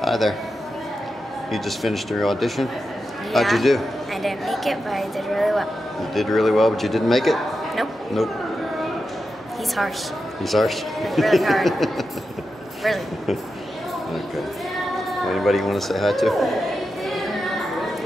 Hi there. You just finished your audition? How'd you do? I didn't make it, but I did really well. You did really well, but you didn't make it? Nope. Nope. He's harsh. He's harsh? Really hard. really. Okay. Anybody you want to say hi to?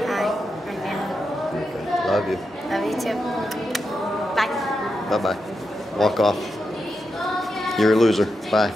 Hi, my family. Okay. Love you. Love you too. Bye. Bye bye. Walk off. You're a loser. Bye.